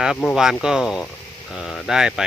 ครับ เมื่อวานก็ได้ไป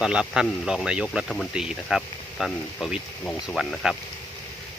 ต้อนรับท่านรองนายกรัฐมนตรีนะครับ ท่านประวิตรวงษ์สุวรรณนะครับ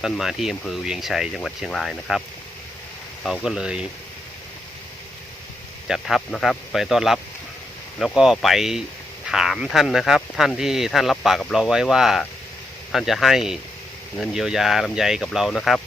ท่านมาที่อำเภอเวียงชัยจังหวัดเชียงรายนะครับ เราก็เลย จัดทัพนะครับ ไปต้อนรับ แล้วก็ไปถามท่านนะครับ ท่านที่ท่านรับปากกับเราไว้ว่า ท่านจะให้เงินเยียวยาลำไยกับเรานะครับ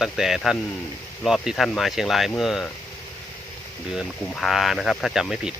ตั้งแต่ท่านรอบที่ท่านมาเชียงรายเมื่อ เดือนกุมภานะครับ ถ้าจำไม่ผิด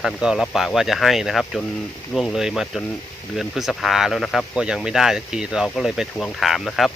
ท่านก็รับปากว่าจะให้นะครับ จนล่วงเลยมาจนเดือนพฤษภาแล้วนะครับ ก็ยังไม่ได้สักทีเราก็เลยไปทวงถามนะครับ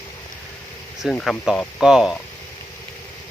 ซึ่งคำตอบก็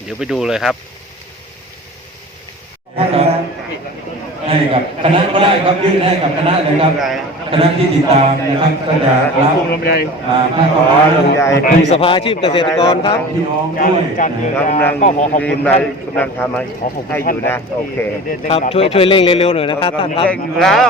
เดี๋ยวไปดูเลยครับ ให้กับคณะก็ได้ครับยื่นให้กับคณะเลยครับคณะที่ติดตามนะครับก็จะรับกลุ่มลำไยอ่าค่าขออ๋อลำไยกลุ่มสภาอาชีพเกษตรกรครับพี่น้องด้วยการเยียวยากำลังก็ขอขอบคุณไปท่านกำลังทำให้ขอขอบคุณให้อยู่นะโอเคครับช่วยช่วยเร่งเร็วๆหน่อยนะครับท่านครับเร่งอยู่แล้ว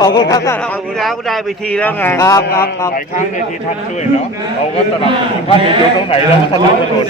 ขอบคุณครับท่านคครัราบวที่แล้วก็ได้ไปทีแล้วไงครับครับครับหลายครั้งในที่ท่านช่วยเนาะเราก็สนับสนุนท่านอยู่ตรงไหนเราก็สนับสนุน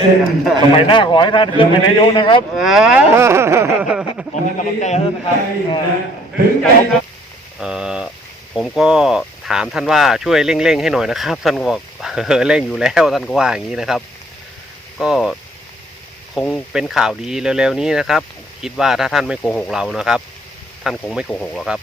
สมัยหน้าขอให้ท่านขึ้นเป็นนายกนะครับเออผมให้กำลังใจท่านนะครับถึงใจครับเอ่อผมก็ถามท่านว่าช่วยเร่งๆให้หน่อยนะครับ ท่านก็บอกเออเร่งอยู่แล้วท่านก็ว่าอย่างนี้นะครับ ก็คงเป็นข่าวดีเร็วๆนี้นะครับ คิดว่าถ้าท่านไม่โกหกเรานะครับ ท่านคงไม่โกหกหรอกครับ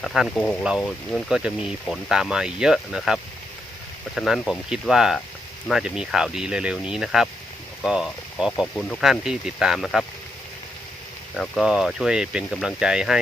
ถ้าท่านโกหกเรามันก็จะมีผลตามมาอีกเยอะนะครับ เพราะฉะนั้นผมคิดว่าน่าจะมีข่าวดีเร็วๆนี้นะครับแล้วก็ขอขอบคุณทุกท่านที่ติดตามนะครับ แล้วก็ช่วยเป็นกำลังใจให้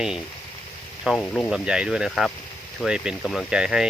ช่องรุ่งลำไยด้วยนะครับ ช่วยเป็นกำลังใจให้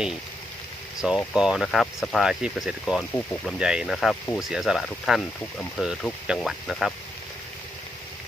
สกนะครับ สภาอาชีพเกษตรกรผู้ปลูกลำไยนะครับ ผู้เสียสละทุกท่านทุกอำเภอทุกจังหวัดนะครับ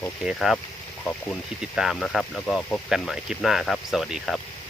โอเคครับ ขอบคุณที่ติดตามนะครับ แล้วก็พบกันใหม่คลิปหน้าครับ สวัสดีครับ